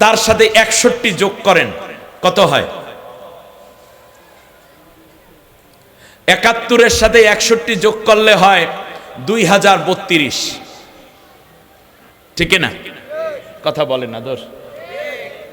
তার সাথে একষট্টি যোগ করেন, কত হয়? একাত্তরের সাথে একষট্টি যোগ করলে হয় দুই হাজার বত্রিশ। ঠিক না? কথা বলেন না দোষ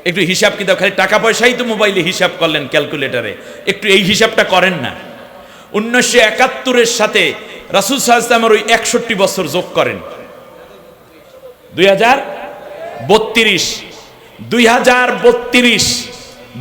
একটু হিসাব কিতাব খালি টাকা পয়সাই তো মোবাইলে হিসাব করলেন ক্যালকুলেটরে। একটু এই হিসাবটা করেন না। উনিশশো একাত্তরের সাথে রাসুল সাহসামের ওই একষট্টি বছর যোগ করেন। দুই হাজার বত্রিশ। দুই হাজার বত্রিশ।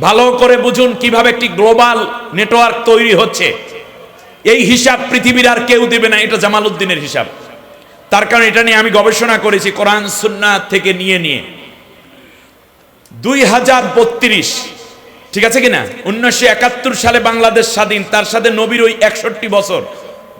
ভালো করে বুঝুন কীভাবে একটি গ্লোবাল নেটওয়ার্ক তৈরি হচ্ছে। এই হিসাব পৃথিবীর আর কেউ দেবে না, এটা জামাল উদ্দিনের হিসাব। তার কারণে এটা নিয়ে আমি গবেষণা করেছি কোরআন সুন্না থেকে নিয়ে নিয়ে। দুই হাজার বত্রিশ, ঠিক আছে কিনা? উনিশশো একাত্তর সালে বাংলাদেশ স্বাধীন, তার সাথে নবীর ওই একষট্টি বছর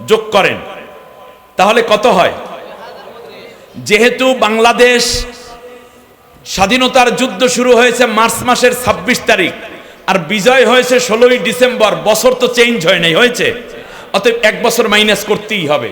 যোগ করেন। তাহলে কত হয়? যেহেতু বাংলাদেশ স্বাধীনতার যুদ্ধ শুরু হয়েছে মার্চ মাসের ২৬ তারিখ। আর বিজয় হয়েছে ষোলোই ডিসেম্বর। বছর তো চেঞ্জ হয় নাই, হয়েছে? অতএব এক বছর মাইনাস করতেই হবে।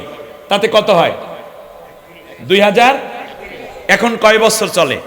তাতে কত হয়? দুই হাজার? এখন কয় বছর চলে?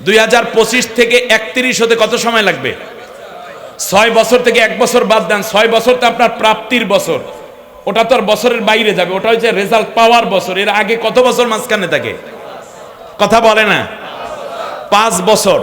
দুই হাজার পঁচিশ থেকে একত্রিশ হতে কত সময় লাগবে? ছয় বছর থেকে এক বছর বাদ দেন। ছয় বছর তো আপনার প্রাপ্তির বছর। ওটা তো আর বছরের বাইরে যাবে। ওটা হচ্ছে রেজাল্ট পাওয়ার বছর। এর আগে কত বছর মাঝখানে থাকে? কথা বলে না। পাঁচ বছর।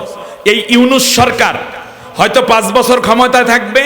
এই ইউনুস সরকার, হয়তো পাঁচ বছর ক্ষমতায় থাকবে,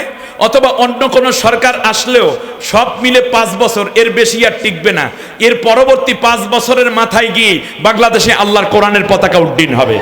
অথবা অন্য কোনো সরকার আসলেও সব মিলে পাঁচ বছর, এর বেশি আর টিকবে না। এর পরবর্তী পাঁচ বছরের মাথায় গিয়ে বাংলাদেশে আল্লাহর কোরআনের পতাকা উড্ডীন হবে।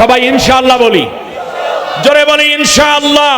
সবাই ইনশাআল্লাহ বলি। জোরে বলি ইনশাআল্লাহ।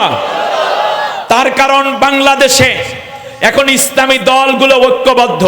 তার কারণ বাংলাদেশে এখন ইসলামী দলগুলো ঐক্যবদ্ধ।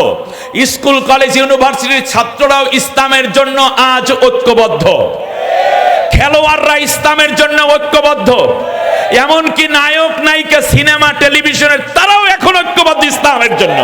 স্কুল, কলেজ, ইউনিভার্সিটির ছাত্ররাও ইসলামের জন্য আজ ঐক্যবদ্ধ। খেলোয়াড়রা ইসলামের জন্য ঐক্যবদ্ধ। এমনকি নায়ক, নায়িকা, সিনেমা, টেলিভিশনের তারাও এখন ঐক্যবদ্ধ ইসলামের জন্য।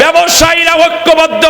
ব্যবসায়ীরা ঐক্যবদ্ধ।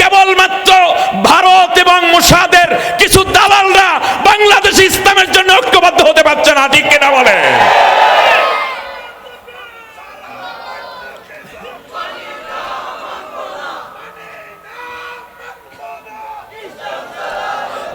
কেবলমাত্র ভারত এবং মোসাদের কিছু দালালরা বাংলাদেশ ইসলামের জন্য ঐক্যবদ্ধ হতে পারছে না, ঠিক কিনা বলে?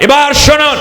এবার শুনুন,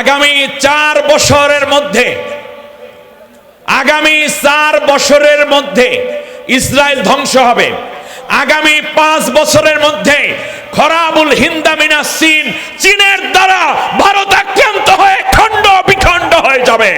আগামী চার বছরের মধ্যে আগামী চার বছরের মধ্যে ইসরায়েল ধ্বংস হবে। আগামী পাঁচ বছরের মধ্যে খরাবুল হিন্দামিনা চীন চীনের দ্বারা ভারত আক্রান্ত হয়ে খণ্ড বিখণ্ড হয়ে যাবে।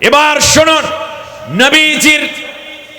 এবার শুনুন, নবীজির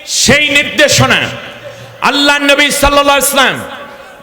সেই নির্দেশনা। আল্লাহ নবী আলাইহি ইসলাম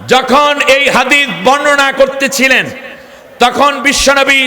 যখন এই হাদিস বর্ণনা করতেছিলেন তখন বিশ্বনবী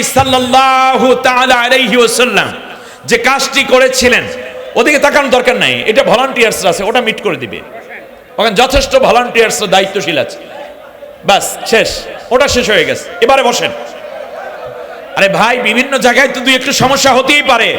আলাইহি ওয়াসাল্লাম যে কাজটি করেছিলেন, ওদিকে তাকানোর দরকার নাই, এটা ভলান্টিয়ার্স আছে, ওটা মিট করে দিবে। ওখানে যথেষ্ট ভলান্টিয়ার্স দায়িত্বশীল আছে। বাস, শেষ, ওটা শেষ হয়ে গেছে। এবারে বসেন। আরে ভাই, বিভিন্ন জায়গায় তো দুই একটু সমস্যা হতেই পারে।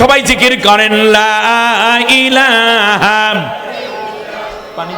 সবাই জিকির করেন, লা ইলাহা পানি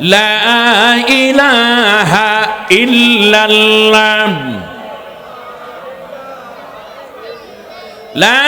لا إله إلا الله لا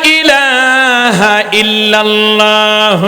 إله إلا الله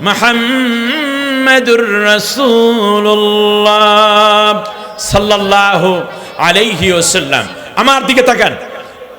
محمد رسول الله صلى الله عليه وسلم আমার দিকে তাকান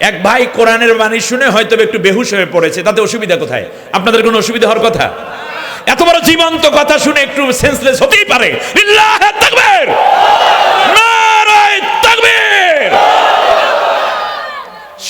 এক ভাই কোরআনের বাণী শুনে হয়তো একটু বেহুশ হয়ে পড়েছে, তাতে অসুবিধা কোথায়? আপনাদের কোনো অসুবিধা হওয়ার কথা? এত বড় জীবন্ত কথা শুনে একটু সেন্সলেস হতেই পারে।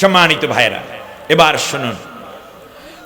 সম্মানিত ভাইরা এবার শুনুন।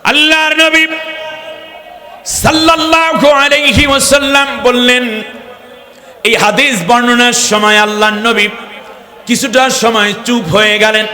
আল্লাহর নবী সাল্লাল্লাহু আলাইহি ওয়াসাল্লাম বললেন, এই হাদিস বর্ণনার সময় আল্লাহর নবী কিছুটা সময় চুপ হয়ে গেলেন।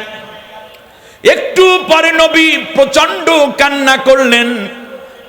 একটু পরে নবী প্রচণ্ড কান্না করলেন।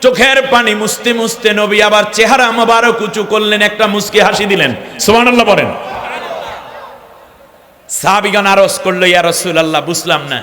চোখের পানি মুছতে মুছতে নবী আবার চেহারা মোবারক উঁচু করলেন, একটা মুস্কি হাসি দিলেন। সুবহানাল্লাহ বলেন। সাহাবিগান আরস করল, ইয়া বুঝলাম না।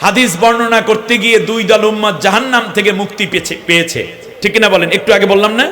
হাদিস বর্ণনা করতে গিয়ে দুই দল উম্মত জাহান্নাম থেকে মুক্তি পেয়েছে পেয়েছে। ঠিক না বলেন? একটু আগে বললাম না?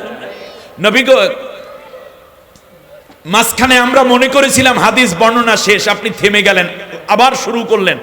নবী গো, মাঝখানে আমরা মনে করেছিলাম হাদিস বর্ণনা শেষ, আপনি থেমে গেলেন, আবার শুরু করলেন।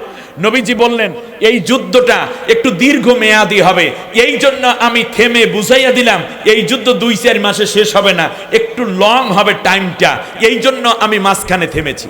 নবীজি বললেন, এই যুদ্ধটা একটু দীর্ঘ মেয়াদি হবে। এই জন্য আমি থেমে বুঝাইয়া দিলাম, এই যুদ্ধ দুই চার মাসে শেষ হবে না, একটু লং হবে টাইমটা। এই জন্য আমি মাঝখানে থেমেছি।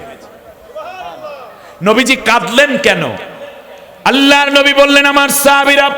নবীজি কাঁদলেন কেন? আল্লাহর নবী বললেন, আমার সাহাবীরা,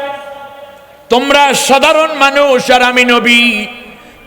তোমরা সাধারণ মানুষ আর আমি নবী।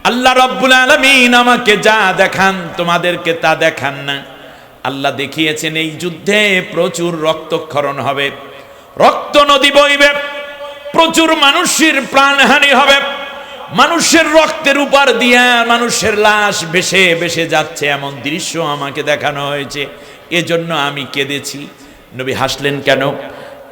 আল্লাহ রব্বুল আলমিন আমাকে যা দেখান, তোমাদেরকে তা দেখান না। আল্লাহ দেখিয়েছেন এই যুদ্ধে প্রচুর রক্তক্ষরণ হবে। রক্ত নদী বইবে, প্রচুর মানুষের প্রাণহানি হবে। মানুষের রক্তের উপর দিয়া মানুষের লাশ ভেসে ভেসে যাচ্ছে, এমন দৃশ্য আমাকে দেখানো হয়েছে। এজন্য আমি কেঁদেছি। নবী হাসলেন কেন?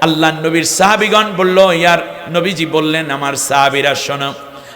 আল্লাহ নবীর সাহাবিগণ বলল, ইয়ার নবীজি বললেন, আমার সাহাবিরা, শোনো,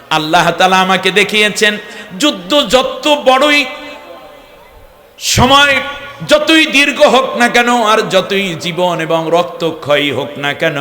আল্লাহ তালা আমাকে দেখিয়েছেন, যুদ্ধ যত বড়ই সময় যতই দীর্ঘ হোক না কেন, আর যতই জীবন এবং রক্তক্ষয়ী হোক না কেন,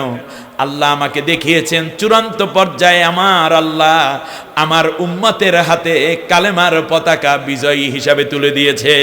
আল্লাহ আমাকে দেখিয়েছেন চূড়ান্ত পর্যায়ে আমার আল্লাহ আমার উম্মতের হাতে কালেমার পতাকা বিজয়ী হিসাবে তুলে দিয়েছে।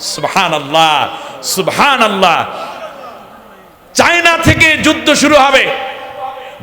সুবহান আল্লাহ সুবহান আল্লাহ চায়না থেকে যুদ্ধ শুরু হবে।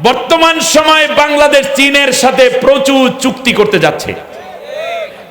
বর্তমান সময়ে বাংলাদেশ চীনের সাথে প্রচুর চুক্তি করতে যাচ্ছে।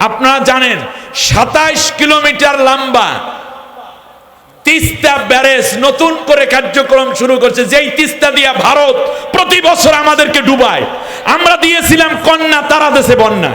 আপনারা জানেন, সাতাইশ কিলোমিটার লম্বা তিস্তা ব্যারেজ নতুন করে কার্যক্রম শুরু করছে। যেই তিস্তা দিয়া ভারত প্রতি বছর আমাদেরকে ডুবায়। আমরা দিয়েছিলাম কন্যা, তারা দেশে বন্যা।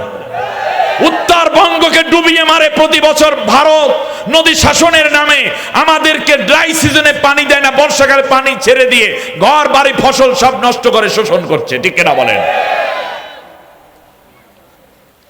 উত্তরবঙ্গকে ডুবিয়ে মারে প্রতি বছর ভারত। নদী শাসনের নামে আমাদেরকে ড্রাই সিজনে পানি দেয় না, বর্ষাকালে পানি ছেড়ে দিয়ে ঘর, বাড়ি, ফসল সব নষ্ট করে শোষণ করছে। ঠিক না বলেন?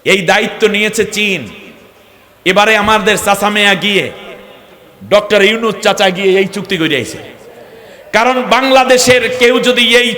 এই দায়িত্ব নিয়েছে চীন। এবারে আমাদের চাচামেয়া গিয়ে, ডক্টর ইউনুস চাচা গিয়ে এই চুক্তি করে কারণ বাংলাদেশের কেউ যদি এই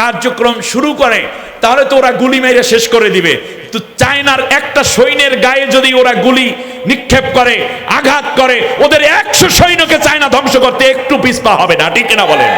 কার্যক্রম শুরু করে, তাহলে তো ওরা গুলি মেরে শেষ করে দিবে। তো চায়নার একটা সৈন্যের গায়ে যদি ওরা গুলি নিক্ষেপ করে, আঘাত করে, ওদের একশো সৈন্যকে চায়না ধ্বংস করতে একটু পিছপা হবে না, ঠিক না বলেন?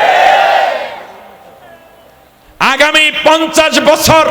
আগামী পঞ্চাশ বছর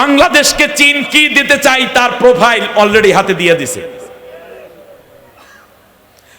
বাংলাদেশকে চীন কি দিতে চাই তার প্রোফাইল অলরেডি হাতে দিয়ে দিছে।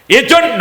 এজন্য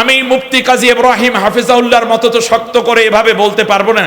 আমি মুফতি কাজী ইব্রাহিম হাফিজাউল্লাহর মতো তো শক্ত করে এভাবে বলতে পারব না।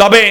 তবে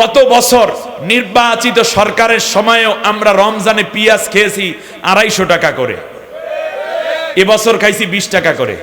গত বছর নির্বাচিত সরকারের সময়েও আমরা রমজানে পিয়াজ খেয়েছি আড়াইশো টাকা করে। এবছর খাইছি বিশ টাকা করে।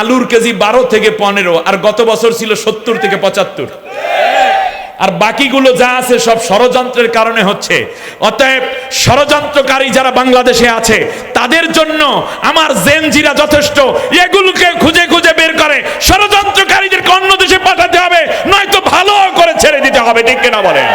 আলুর কেজি বারো থেকে পনেরো, আর গত বছর ছিল সত্তর থেকে পঁচাত্তর। আর বাকিগুলো যা আছে সব ষড়যন্ত্রের কারণে হচ্ছে। অতএব ষড়যন্ত্রকারী যারা বাংলাদেশে আছে, তাদের জন্য আমার জেনজিরা যথেষ্ট। এগুলোকে খুঁজে খুঁজে বের করে। ষড়যন্ত্রকারীদেরকে অন্য দেশে পাঠাতে হবে, নয়তো ভালো করে ছেড়ে দিতে হবে, ঠিক কিনা বলেন?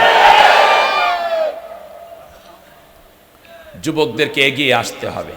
যুবকদেরকে এগিয়ে আসতে হবে।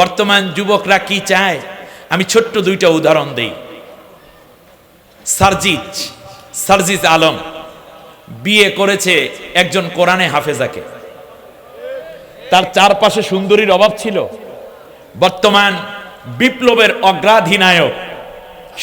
বর্তমান যুবকরা কি চায়? আমি ছোট্ট দুইটা উদাহরণ দেই। সার্জিজ সার্জিজ আলম বিয়ে করেছে একজন কোরআনে হাফেজাকে। তার চারপাশে সুন্দরীর অভাব ছিল। বর্তমান বিপ্লবের অগ্রাধিনায়ক,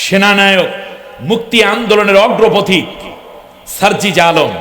সেনানায়ক, মুক্তি আন্দোলনের অগ্রপথিক সার্জিজ আলম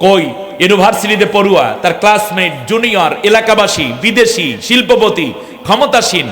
কই ইউনিভার্সিটিতে পড়ুয়া, তার ক্লাসমেট, জুনিয়র, এলাকাবাসী, বিদেশি, শিল্পপতি, ক্ষমতাসীন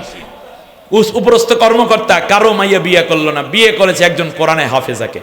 উস- উপরস্থ কর্মকর্তা, কারও মাইয়া বিয়ে করল না। বিয়ে করেছে একজন কোরআনে হাফেজাকে।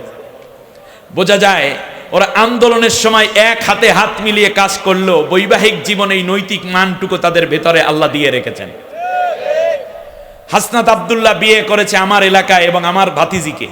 বোঝা যায়, ওরা আন্দোলনের সময় এক হাতে হাত মিলিয়ে কাজ করল, বৈবাহিক জীবনে এই নৈতিক মানটুকু তাদের ভেতরে আল্লাহ দিয়ে রেখেছেন। হাসনাত আব্দুল্লাহ বিয়ে করেছে আমার এলাকায় এবং আমার ভাতিজিকে।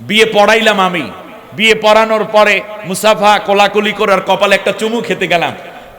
বিয়ে পড়াইলাম আমি। বিয়ে পড়ানোর পরে মুসাফা কোলাকুলি করে আর কপালে একটা চুমু খেতে গেলাম।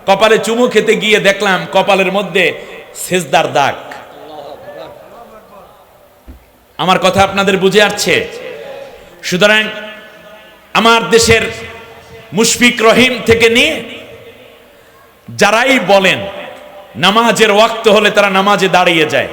কপালে চুমু খেতে গিয়ে দেখলাম কপালের মধ্যে সেজদার দাগ। আমার কথা আপনাদের বুঝে আসছে। সুতরাং আমার দেশের মুশফিক রহিম থেকে নিয়ে যারাই বলেন, নামাজের ওয়াক্ত হলে তারা নামাজে দাঁড়িয়ে যায়।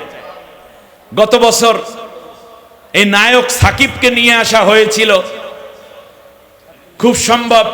গত বছর এই নায়ক সাকিবকে নিয়ে আসা হয়েছিল। খুব সম্ভব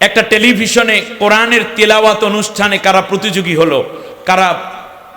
একটা টেলিভিশনে কোরআনের তেলাওয়াত অনুষ্ঠানে কারা প্রতিযোগী হলো, কারা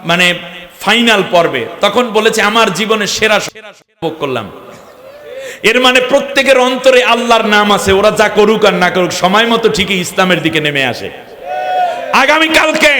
মানে ফাইনাল পর্বে। তখন বলেছে, আমার জীবনে সেরা সেরা করলাম। এর মানে প্রত্যেকের অন্তরে আল্লাহর নাম আছে। ওরা যা করুক আর না করুক, সময় মতো ঠিকই ইসলামের দিকে নেমে আসে। আগামী কালকে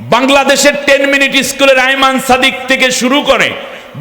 বাংলাদেশের টেন মিনিট স্কুলের আইমান সাদিক থেকে শুরু করে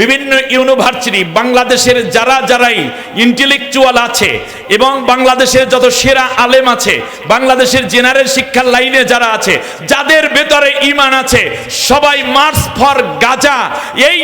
বিভিন্ন ইউনিভার্সিটি বাংলাদেশের যারা যারাই ইন্টেলেকচুয়াল আছে এবং বাংলাদেশের যত সেরা আলেম আছে, বাংলাদেশের জেনারেল শিক্ষার লাইনে যারা আছে, যাদের ভেতরে ইমান আছে, সবাই মার্চ ফর গাজা এই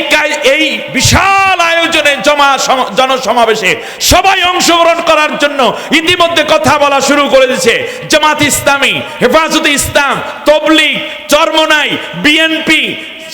এই বিশাল আয়োজনে জমা জনসমাবেশে সবাই অংশগ্রহণ করার জন্য ইতিমধ্যে কথা বলা শুরু করে দিয়েছে। জামাত ইসলামী, হেফাজত ইসলাম, তবলিগ, চরমনাই, বিএনপি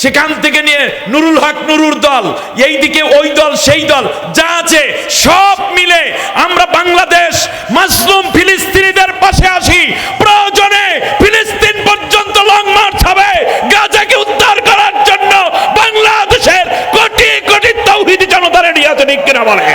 সেখান থেকে নিয়ে নুরুল হক নুরুর দল এই দিকে ওই দল, সেই দল, যা আছে সব মিলে আমরা বাংলাদেশ মাসলুম ফিলিস্তিনিদের পাশে আসি। প্রয়োজনে ফিলিস্তিন পর্যন্ত লং মার্চ হবে। গাজাকে উদ্ধার করার জন্য বাংলাদেশের কোটি কোটি তৌহিদি জনতা রেডি আছে ঠিক কিনা বলে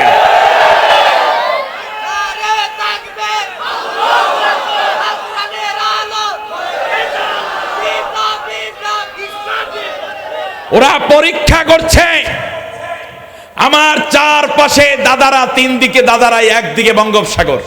পরীক্ষা করছে। আমার চারপাশে দাদারা তিন দিকে দাদারা একদিকে বঙ্গোপসাগর।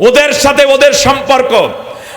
ওদের সাথে ওদের সম্পর্ক।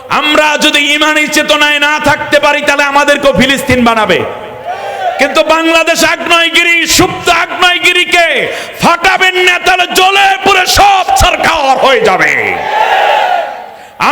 আমরা যদি ইমানি চেতনায় না থাকতে পারি, তাহলে আমাদেরকেও ফিলিস্তিন বানাবে। কিন্তু বাংলাদেশ আগ্নেয়গিরি, সুপ্ত আগ্নেয়গিরিকে ফাটাবেন না, তাহলে জ্বলে পুরে সব সরকার হয়ে যাবে।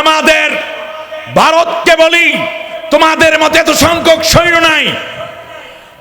আমাদের ভারতকে বলি, তোমাদের মতো এত সংখ্যক সৈন্য নাই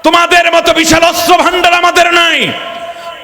তোমাদের মতো বিশাল অস্ত্র ভান্ডার আমাদের নাই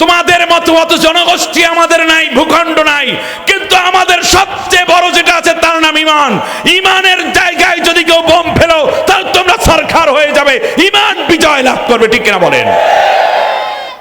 তোমাদের মতো অত জনগোষ্ঠী আমাদের নাই ভূখণ্ড নাই কিন্তু আমাদের সবচেয়ে বড় যেটা আছে তার নাম ইমান ইমানের জায়গায় যদি কেউ বোম ফেলো তাহলে তোমরা সরকার হয়ে যাবে ইমান বিজয় লাভ করবে ঠিক কিনা বলেন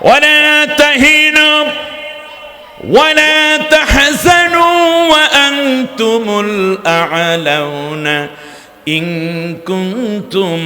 ولا تهينوا ولا تحزنوا وأنتم الأعلون ইং কুন্তুম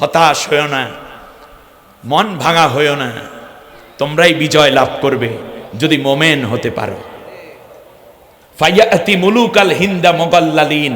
হতাশ হয়েও না, মন ভাঙা হয়েও না, তোমরাই বিজয় লাভ করবে যদি মোমেন হতে পারো। ফাইয়াতি মুলুকাল হিন্দা মোগল্লালিন।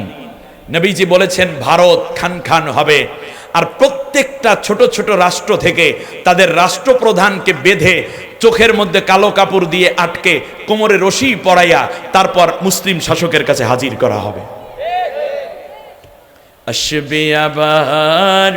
নবীজি বলেছেন, ভারত খান খান হবে। আর প্রত্যেকটা ছোট ছোট রাষ্ট্র থেকে তাদের রাষ্ট্রপ্রধানকে বেঁধে চোখের মধ্যে কালো কাপড় দিয়ে আটকে কোমরে রশি পরাইয়া তারপর মুসলিম শাসকের কাছে হাজির করা হবে। আসবে আবার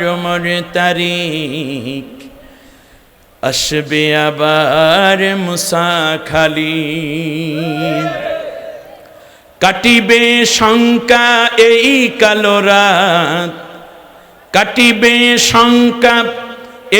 তারিক আসবে আবার মুসা খালিদ। কাটিবে শঙ্কা এই কালো রাত, কাটিবে শঙ্কা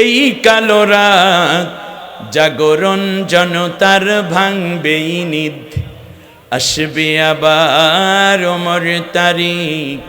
এই কালো রাত জাগরণ জনতার ভাঙবে নিদ আসবে আবার ওমর তারিক,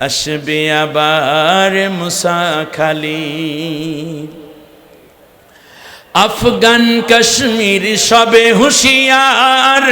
আসবে আবার মুসা খালিদ। আফগান কাশ্মীর সবে হুঁশিয়ার,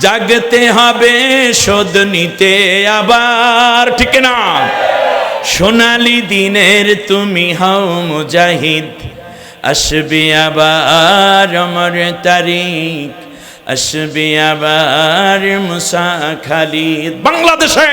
জাগতে হবে শোধ নিতে আবার। ঠিক না? সোনালি দিনের তুমি হও মুজাহিদ। আসবে আবার অমর তারিক, আসবে আবার মুসা খালিদ। বাংলাদেশে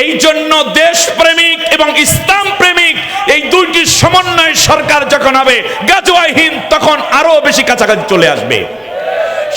এই জন্য দেশ প্রেমিক এবং ইসলাম প্রেমিক এই দুইটির সমন্বয় সরকার যখন হবে গাজোয়াই হিন্দ তখন আরও বেশি কাছাকাছি চলে আসবে।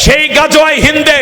সেই গাজোয়াই হিন্দে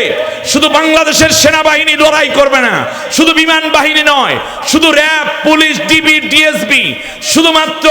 শুধু বাংলাদেশের সেনাবাহিনী লড়াই করবে না, শুধু বিমান বাহিনী নয়, শুধু র্যাব, পুলিশ, ডিবি ডিএসবি শুধুমাত্র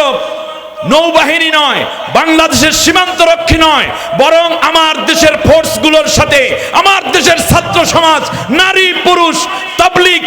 নৌবাহিনী নয়, বাংলাদেশের সীমান্ত রক্ষী নয়, বরং আমার দেশের ফোর্সগুলোর সাথে আমার দেশের ছাত্র সমাজ, নারী, পুরুষ তাবলিক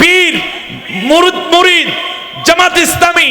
পীর, মুরুদ, মুরিদ, জামাত ইসলামী,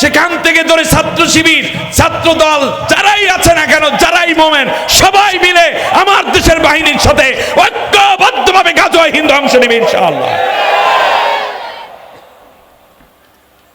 সেখান থেকে ধরে ছাত্র শিবির, ছাত্র দল, যারাই আছে না কেন, যারাই মোমেন, সবাই মিলে আমার দেশের বাহিনীর সাথে ঐক্যবদ্ধভাবে গাজোয় হিন্দু অংশ নেবে, ইনশাআল্লাহ।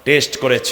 টেস্ট করেছ।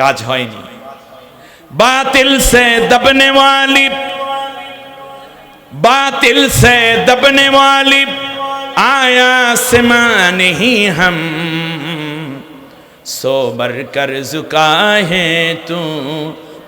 কাজ হয়নি বাতিল সে দবনে वाली बातिल से दबने वाली आया सिमा नहीं हम सोबर कर झुका है तू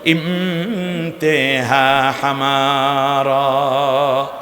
ইমতেহা হামারা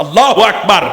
আল্লাহু আকবার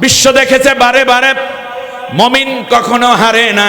বিশ্ব দেখেছে বারে বারে মমিন কখনো হারে না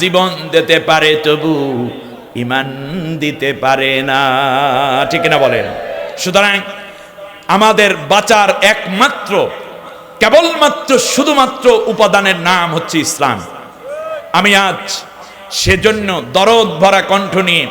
জীবন দিতে পারে তবু ইমান দিতে পারে না। ঠিক না বলেন? সুতরাং আমাদের বাঁচার একমাত্র, কেবলমাত্র, শুধুমাত্র উপাদানের নাম হচ্ছে ইসলাম। আমি আজ সেজন্য দরদ ভরা কণ্ঠ নিয়ে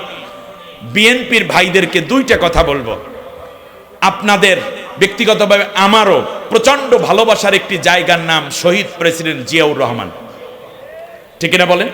বিএনপির ভাইদেরকে দুইটা কথা বলব। আপনাদের ব্যক্তিগতভাবে আমারও প্রচণ্ড ভালোবাসার একটি জায়গার নাম শহীদ প্রেসিডেন্ট জিয়াউর রহমান। ঠিক না বলেন?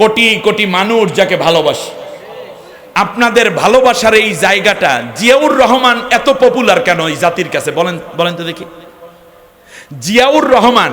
কোটি কোটি মানুষ যাকে ভালোবাসে। আপনাদের ভালোবাসার এই জায়গাটা জিয়াউর রহমান এত পপুলার কেন এই জাতির কাছে? বলেন বলেন তো দেখি। জিয়াউর রহমান,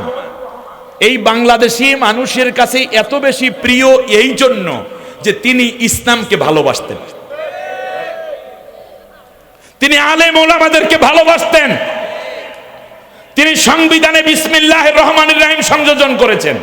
এই বাংলাদেশি মানুষের কাছে এত বেশি প্রিয় এই জন্য যে তিনি ইসলামকে ভালোবাসতেন। তিনি আলেম ওলামাদেরকে ভালোবাসতেন। তিনি সংবিধানে বিসমিল্লাহ রহমান রাহিম সংযোজন করেছেন।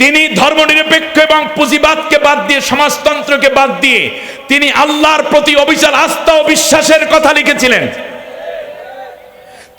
তিনি ধর্মনিরপেক্ষ এবং পুঁজিবাদকে বাদ দিয়ে, সমাজতন্ত্রকে বাদ দিয়ে তিনি আল্লাহর প্রতি অবিচার আস্থা ও বিশ্বাসের কথা লিখেছিলেন।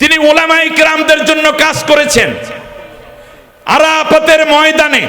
তিনি ওলামাই কেরামদের জন্য কাজ করেছেন। আরাফাতের ময়দানে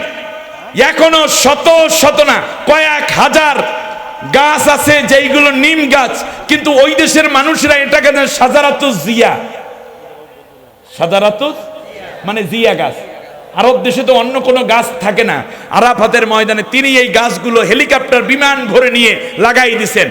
এখনও শত শত না, কয়েক হাজার গাছ আছে যেইগুলো নিম গাছ, কিন্তু ওই দেশের মানুষরা এটাকে সাজারাতু জিয়া। সাজারাতু মানে জিয়া গাছ। আরব দেশে তো অন্য কোনো গাছ থাকে না। আরাফাতের ময়দানে তিনি এই গাছগুলো হেলিকপ্টার বিমান ভরে নিয়ে লাগাই দিছেন।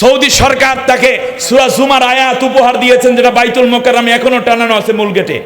সৌদি সরকার তাকে সুরা জুমার আয়াত উপহার দিয়েছেন যেটা বাইতুল মোকাররামে এখনও টানানো আছে মূল গেটে।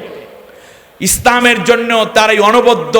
ইসলামের জন্য তার এই অনবদ্য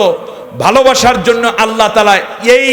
ভালোবাসার জন্য আল্লাহ তালা এই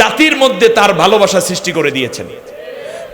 জাতির মধ্যে তার ভালোবাসা সৃষ্টি করে দিয়েছেন।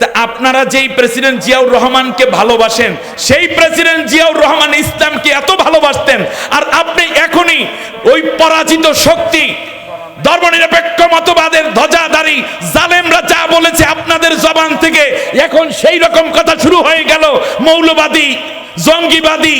তা আপনারা যেই প্রেসিডেন্ট জিয়াউর রহমানকে ভালোবাসেন, সেই প্রেসিডেন্ট জিয়াউর রহমান ইসলামকে এত ভালোবাসতেন। আর আপনি এখনই ওই পরাজিত শক্তি, ধর্মনিরপেক্ষ মতবাদের ধ্বজাধারী জালেম বলেছে আপনাদের জবান থেকে। এখন সেই রকম কথা শুরু হয়ে গেল। মৌলবাদী, জঙ্গিবাদী,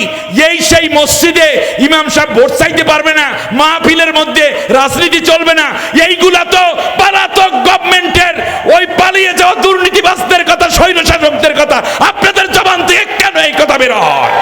এই সেই মসজিদে ইমাম সাহেব ভোট চাইতে পারবে না, মাহফিলের মধ্যে রাজনীতি চলবে না। এইগুলা তো পালাতক গভর্নমেন্টের ওই পালিয়ে যাওয়া দুর্নীতিবাসদের কথা সৈন্য শাসকদের কথা। আপনাদের জবান থেকে কেন এই কথা বের হয়?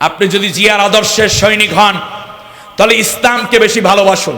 আপনি যদি জিয়ার আদর্শের সৈনিক হন, তাহলে ইসলামকে বেশি ভালোবাসুন।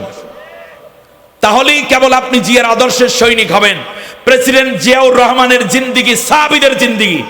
তাহলেই কেবল আপনি জিয়ার আদর্শের সৈনিক হবেন। প্রেসিডেন্ট জিয়াউর রহমানের জিন্দিগি, সাহাবিদের জিন্দিগি।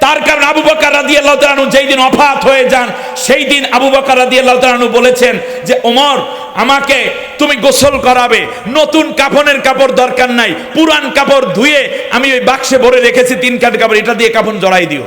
তার কারণ আবু বকর তাআলা আনহু যেই দিন অফাত হয়ে যান, সেই দিন আবু বকর তাআলা আনহু বলেছেন যে, ওমর, আমাকে তুমি গোসল করাবে। নতুন কাফনের কাপড় দরকার নাই। পুরান কাপড় ধুয়ে আমি ওই বাক্সে ভরে রেখেছি, তিন কাঠ কাপড়। এটা দিয়ে কাফন জড়াই দিও।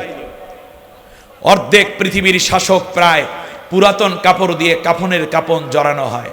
অর্ধেক পৃথিবীর শাসক প্রায় পুরাতন কাপড় দিয়ে কাফনের কাপন জড়ানো হয়।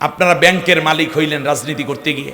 আপনারা ব্যাংকের মালিক হইলেন রাজনীতি করতে গিয়ে।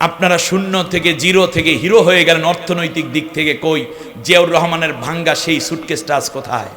আপনারা শূন্য থেকে জিরো থেকে হিরো হয়ে গেলেন অর্থনৈতিক দিক থেকে কই? জিয়াউর রহমানের ভাঙ্গা সেই সুটকেসটা আজ কোথায়?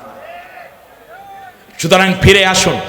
সুতরাং ফিরে আসুন।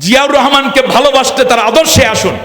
জিয়াউর রহমানকে ভালোবাসতে তার আদর্শে আসুন।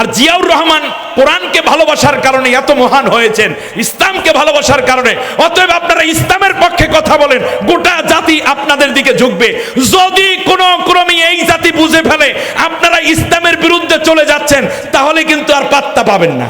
আর জিয়াউর রহমান কোরআনকে ভালোবাসার কারণে এত মহান হয়েছেন, ইসলামকে ভালোবাসার কারণে। অতএব আপনারা ইসলামের পক্ষে কথা বলেন, গোটা জাতি আপনাদের দিকে ঝুঁকবে। যদি কোনো ক্রমে এই জাতি বুঝে ফেলে আপনারা ইসলামের বিরুদ্ধে চলে যাচ্ছেন, তাহলে কিন্তু আর পাত্তা পাবেন না।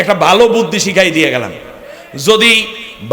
একটা ভালো বুদ্ধি শিখাই দিয়ে গেলাম। যদি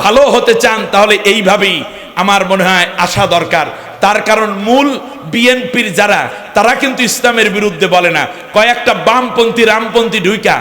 ভালো হতে চান, তাহলে এইভাবেই আমার মনে হয় আসা দরকার। তার কারণ মূল বিএনপির যারা, তারা কিন্তু ইসলামের বিরুদ্ধে বলে না। কয়েকটা বামপন্থী, রামপন্থী ঢুইকা,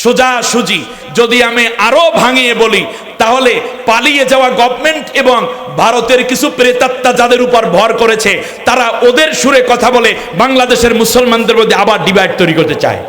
সোজা সুজি। যদি আমি আরও ভাঙিয়ে বলি, তাহলে পালিয়ে যাওয়া গভর্নমেন্ট এবং ভারতের কিছু প্রেতাত্মা যাদের উপর ভর করেছে, তারা ওদের সুরে কথা বলে বাংলাদেশের মুসলমানদের মধ্যে আবার ডিভাইড তৈরি করতে চায়।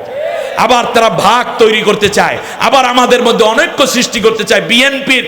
আবার তারা ভাগ তৈরি করতে চায়। আবার আমাদের মধ্যে অনৈক্য সৃষ্টি করতে চায়। বিএনপির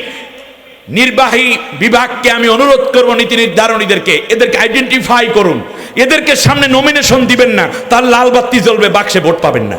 নির্বাহী বিভাগকে আমি অনুরোধ করব নীতি নির্ধারণীদেরকে, এদেরকে আইডেন্টিফাই করুন। এদেরকে সামনে নমিনেশন দিবেন না, তার লাল বাতি জ্বলবে, বাক্সে ভোট পাবেন না।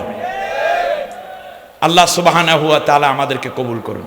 আল্লাহ সুবাহানা তালা আমাদেরকে কবুল করুন।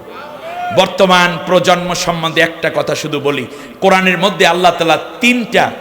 বর্তমান প্রজন্ম সম্বন্ধে একটা কথা শুধু বলি, কোরআনের মধ্যে আল্লাহ তালা তিনটা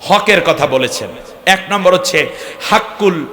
হকের কথা বলেছেন। এক নম্বর হচ্ছে হাক্কুল,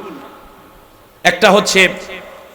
একটা হচ্ছে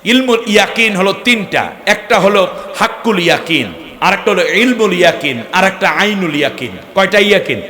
ইলমুল ইয়াকিন হলো তিনটা, একটা হলো হাক্কুল ইয়াকিন। আর একটা হলো ইলমুল ইয়াকিন আর একটা আইনুল ইয়াকিন। কয়টা ইয়াকিন?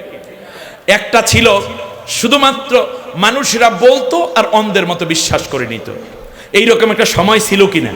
একটা ছিল শুধুমাত্র মানুষেরা বলতো আর অন্ধের মতো বিশ্বাস করে নিত। এইরকম একটা সময় ছিল কিনা?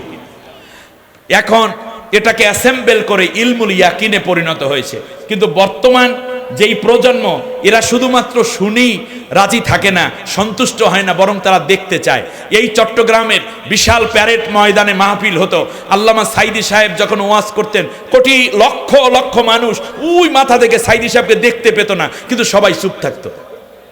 এখন এটাকে অ্যাসেম্বল করে ইলমুল ইয়াকিনে পরিণত হয়েছে। কিন্তু বর্তমান যেই প্রজন্ম, এরা শুধুমাত্র শুনেই রাজি থাকে না, সন্তুষ্ট হয় না, বরং তারা দেখতে চায়। এই চট্টগ্রামের বিশাল প্যারেড ময়দানে মাহফিল হতো। আল্লামা সাইদি সাহেব যখন ওয়াজ করতেন, কোটি লক্ষ লক্ষ মানুষ ওই মাথা থেকে সাইদি সাহেবকে দেখতে পেত না, কিন্তু সবাই চুপ থাকতো।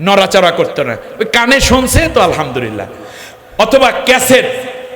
নড়াচড়া করতো না। ওই কানে শুনছে তো আলহামদুলিল্লাহ। অথবা ক্যাসেট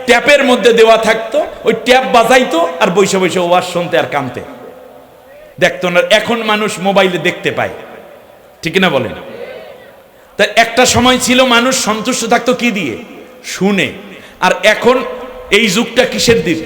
ট্যাপের মধ্যে দেওয়া থাকতো, ওই ট্যাপ বাজাইতো আর বৈশে বৈশে ওয়াজ শুনতে আর কানতে। দেখতো না, এখন মানুষ মোবাইলে দেখতে পায়। ঠিক না বলেন? তা একটা সময় ছিল মানুষ সন্তুষ্ট থাকতো কি দিয়ে? শুনে। আর এখন এই যুগটা কিসের দিন?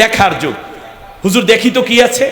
দেখার যুগ। হুজুর দেখি তো কি আছে?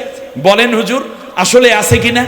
বলেন হুজুর, আসলে আছে কিনা?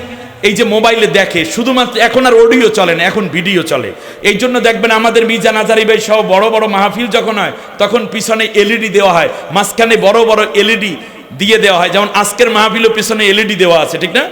এই যে মোবাইলে দেখে, শুধুমাত্র এখন আর অডিও চলে না, এখন ভিডিও চলে। এই জন্য দেখবেন আমাদের মিজান আজারি ভাই সহ বড় বড় মাহফিল যখন হয়, তখন পিছনে এলইডি দেওয়া হয়। মাঝখানে বড় বড় এলইডি দিয়ে দেওয়া হয়। যেমন আজকের মাহফিলও পিছনে এলইডি দেওয়া আছে, ঠিক না?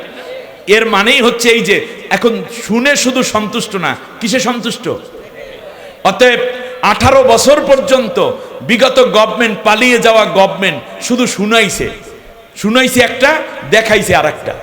এর মানেই হচ্ছে এই যে, এখন শুনে শুধু সন্তুষ্ট না। কিসে সন্তুষ্ট? অতএব আঠারো বছর পর্যন্ত বিগত গভর্নমেন্ট পালিয়ে যাওয়া গভর্নমেন্ট শুধু শুনাইছে। শুনাইছে একটা, দেখাইছে আর একটা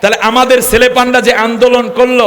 তাহলে আমাদের ছেলেপান্ডা যে আন্দোলন করল,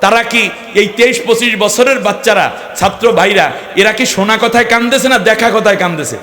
তারা কি এই তেইশ পঁচিশ বছরের বাচ্চারা, ছাত্র ভাইরা, এরা কি শোনা কথায় কান্দেছে না দেখা কথায় কান্দেছে?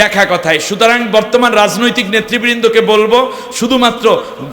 দেখা কথায় সুতরাং বর্তমান রাজনৈতিক নেতৃবৃন্দকে বলব, শুধুমাত্র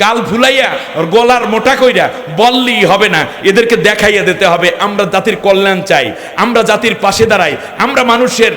গাল ভুলাইয়া গলার মোটা কইরা বললেই হবে না। এদেরকে দেখাইয়া দিতে হবে, আমরা জাতির কল্যাণ চাই, আমরা জাতির পাশে দাঁড়াই, আমরা মানুষের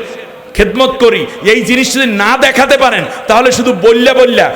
খেদমত করি। এই জিনিস যদি না দেখাতে পারেন, তাহলে শুধু বললা বললা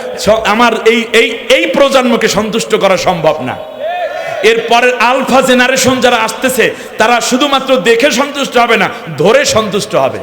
আমার এই এই এই প্রজন্মকে সন্তুষ্ট করা সম্ভব না। এরপরের আলফা জেনারেশন যারা আসতেছে, তারা শুধুমাত্র দেখে সন্তুষ্ট হবে না, ধরে সন্তুষ্ট হবে।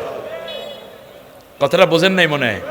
কথাটা বোঝেন নাই মনে হয়?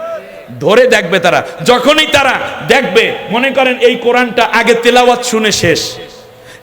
ধরে দেখবে তারা। যখনই তারা দেখবে, মনে করেন এই কোরআনটা আগে তেলাওয়াত শুনে শেষ।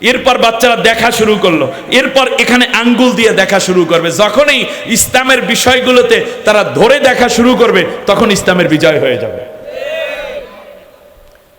এরপর বাচ্চারা দেখা শুরু করল। এরপর এখানে আঙ্গুল দিয়ে দেখা শুরু করবে। যখনই ইসলামের বিষয়গুলোতে তারা ধরে দেখা শুরু করবে, তখন ইসলামের বিজয় হয়ে যাবে।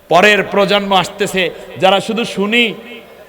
পরের প্রজন্ম আসতেছে, যারা শুধু শুনি,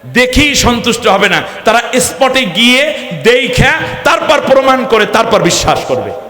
দেখেই সন্তুষ্ট হবে না। তারা স্পটে গিয়ে দেখা, তারপর প্রমাণ করে, তারপর বিশ্বাস করবে।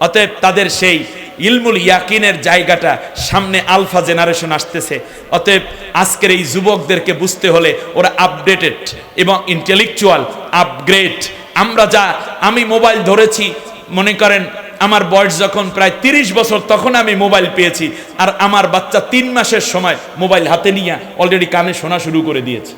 অতএব তাদের সেই ইলমুল ইয়াকিনের জায়গাটা সামনে আলফা জেনারেশন আসতেছে। অতএব আজকের এই যুবকদেরকে বুঝতে হলে ওরা আপডেটেড এবং ইন্টেলেকচুয়াল আপগ্রেড আমরা যা, আমি মোবাইল ধরেছি, মনে করেন আমার বয়স যখন প্রায় তিরিশ বছর, তখন আমি মোবাইল পেয়েছি। আর আমার বাচ্চা তিন মাসের সময় মোবাইল হাতে নিয়ে অলরেডি কানে শোনা শুরু করে দিয়েছে।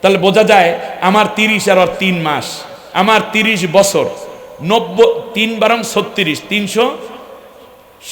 তাহলে বোঝা যায়, আমার তিরিশ আর তিন মাস। আমার তিরিশ বছর। নব্বই, তিন বারং ছত্রিশ, তিনশো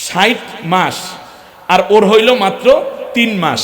ষাট মাস। আর ওর হইল মাত্র তিন মাস।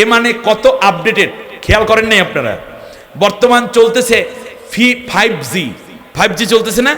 এ মানে কত আপডেটেড খেয়াল করেন নাই আপনারা? বর্তমান চলতেছে ফি ফাইভ জি ফাইভ জি চলতেছে না?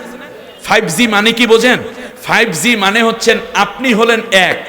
ফাইভ জি মানে কি বোঝেন? ফাইভ জি মানে হচ্ছেন আপনি হলেন এক,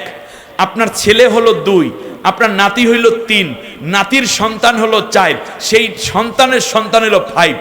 আপনার ছেলে হলো দুই, আপনার নাতি হইল তিন, নাতির সন্তান হলো চার, সেই সন্তানের সন্তান হলো ফাইভ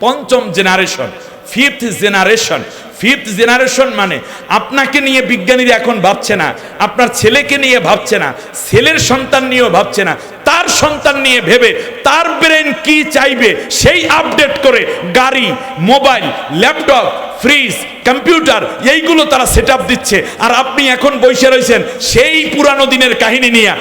পঞ্চম generation fifth generation fifth generation মানে আপনাকে নিয়ে বিজ্ঞানীরা এখন ভাবছে না, আপনার ছেলেকে নিয়ে ভাবছে না, ছেলের সন্তান নিয়েও ভাবছে না, তার সন্তান নিয়ে ভেবে, তার ব্রেন কি চাইবে সেই আপডেট করে গাড়ি মোবাইল ল্যাপটপ ফ্রিজ কম্পিউটার এইগুলো তারা সেট দিচ্ছে। আর আপনি এখন বসে রয়েছেন সেই পুরানো দিনের কাহিনী নিয়ে,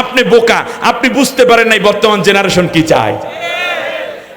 আপনি বোকা, আপনি বুঝতে পারেন নাই বর্তমান জেনারেশন কি চায়।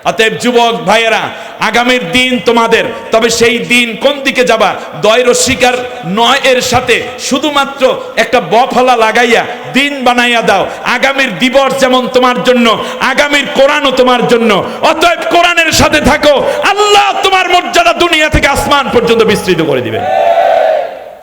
অতএব যুবক ভাইয়েরা, আগামীর দিন তোমাদের, তবে সেই দিন কোন দিকে যাবা? দয় রস্বীকার নয় এর সাথে শুধুমাত্র একটা বফলা লাগাইয়া দিন বানাইয়া দাও। আগামীর দিবস যেমন তোমার জন্য, আগামীর কোরআনও তোমার জন্য। অতএব কোরআনের সাথে থাকো, আল্লাহ তোমার মর্যাদা দুনিয়া থেকে আসমান পর্যন্ত বিস্তৃত করে দিবেন।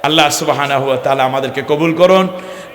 আল্লাহ সুবাহানা হুয়া তাহলে আমাদেরকে কবুল করুন।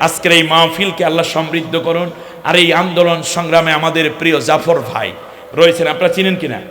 আজকের এই মাহফিলকে আল্লাহ সমৃদ্ধ করুন। আর এই আন্দোলন সংগ্রামে আমাদের প্রিয় জাফর ভাই রয়েছেন, আপনারা চিনেন কিনা?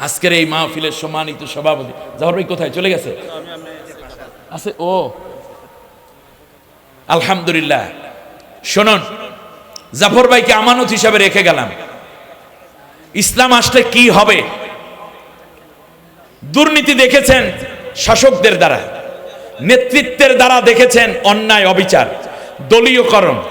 আজকের এই মাহফিলের সম্মানিত সভাপতি। জাফর ভাই কোথায়? চলে গেছে? আছে, ও। আলহামদুলিল্লাহ। শুনুন, জাফর ভাইকে আমানত হিসাবে রেখে গেলাম। ইসলাম আসলে কি হবে? দুর্নীতি দেখেছেন শাসকদের দ্বারা, নেতৃত্বের দ্বারা দেখেছেন অন্যায়, অবিচার, দলীয়করণ,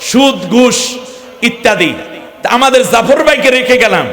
সুদ, ঘুষ, ইত্যাদি। আমাদের জাফর ভাইকে রেখে গেলাম।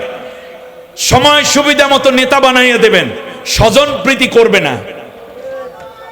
সময় সুবিধা মতো নেতা বানাইয়ে দেবেন, স্বজন প্রীতি করবে না।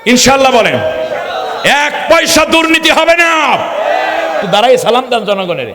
ইনশাল্লাহ বলেন, এক পয়সা দুর্নীতি হবে না। দাঁড়াই, সালাম দেন জনগণের।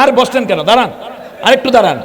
আর বসলেন কেন? দাঁড়ান আর একটু দাঁড়ান।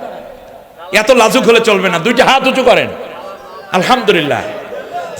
এত লাজুক হলে চলবে না, দুইটা হাত উঁচু করেন। আলহামদুলিল্লাহ।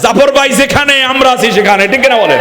জাফর ভাই যেখানে, আমরা আছি সেখানে, ঠিক না বলেন?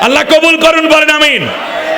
আল্লাহ কবুল করুন, বলেন আমিন।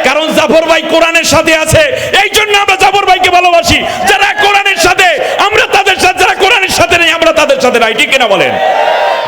কারণ জাফর ভাই কোরআনের সাথে আছে। এই জন্য আমরা জাফর ভাইকে ভালোবাসি। যারা কোরআনের সাথে, আমরা তাদের সাথে, যারা কোরআনের সাথে নেই, আমরা তাদের সাথে নাই। ঠিক না বলেন?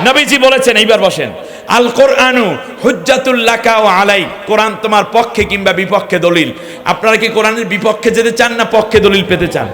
নবীজি বলেছেন, এইবার বসেন। আল কোরআনু হুজ্জাতুল্লাকা ও আলাই কোরআন তোমার পক্ষে কিংবা বিপক্ষে দলিল। আপনারা কি কোরআনের বিপক্ষে যেতে চান না পক্ষে দলিল পেতে চান?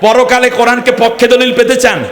পরকালে কোরআনকে পক্ষে দলিল পেতে চান?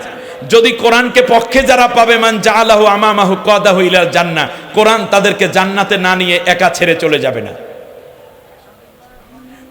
যদি কোরআনকে পক্ষে যারা পাবে, মান জাআলাহু আমামাহু কদাহু ইলাল জান্নাহ, কোরআন তাদেরকে জান্নাতে না নিয়ে একা ছেড়ে চলে যাবে না।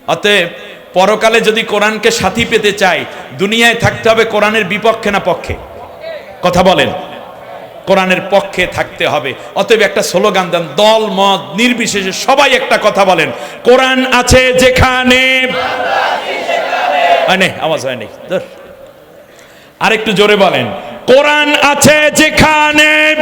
অতএব পরকালে যদি কোরআনকে সাথী পেতে চাই দুনিয়ায় থাকতে হবে কোরআনের বিপক্ষে না পক্ষে। কথা বলেন। কোরআনের পক্ষে থাকতে হবে। অতএব একটা স্লোগান দেন, দল, মত, নির্বিশেষে সবাই একটা কথা বলেন। কোরআন আছে যেখানে। আওয়াজ হয়নি ধর। আরেকটু জোরে বলেন। কোরআন আছে যেখানে।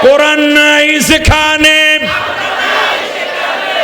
কোরআন নাই যেখানে।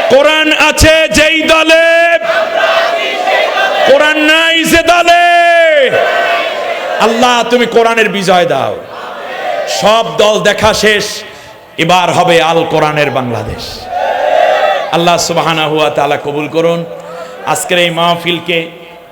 কোরআন আছে যেই দলে কোরআন নাই যে দলে। আল্লাহ, তুমি কোরআনের বিজয় দাও। সব দল দেখা শেষ, এবার হবে আল কোরআনের বাংলাদেশ। আল্লাহ সুবাহানা হুয়া তালা কবুল করুন। আজকের এই মাহফিলকে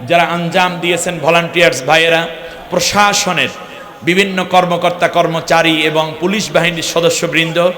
যারা আঞ্জাম দিয়েছেন ভলান্টিয়ার্স ভাইয়েরা, প্রশাসনের বিভিন্ন কর্মকর্তা, কর্মচারী এবং পুলিশ বাহিনীর সদস্যবৃন্দ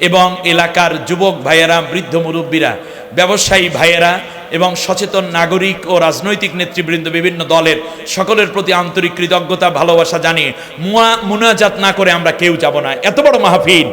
এবং এলাকার যুবক ভাইয়েরা, বৃদ্ধ মুরব্বীরা ব্যবসায়ী ভাইয়েরা এবং সচেতন নাগরিক ও রাজনৈতিক নেতৃবৃন্দ বিভিন্ন দলের সকলের প্রতি আন্তরিক কৃতজ্ঞতা, ভালোবাসা জানিয়ে মুয়া, মুনাজাত না করে আমরা কেউ যাব না। এত বড় মাহফিল।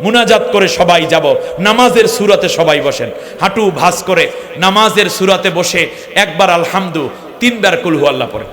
মুনাজাত করে সবাই যাব। নামাজের সুরাতে সবাই বসেন। হাঁটু ভাস করে নামাজের সুরাতে বসে একবার আলহামদু, তিনবার কুলহু আল্লাহ পড়ে।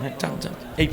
হ্যাঁ।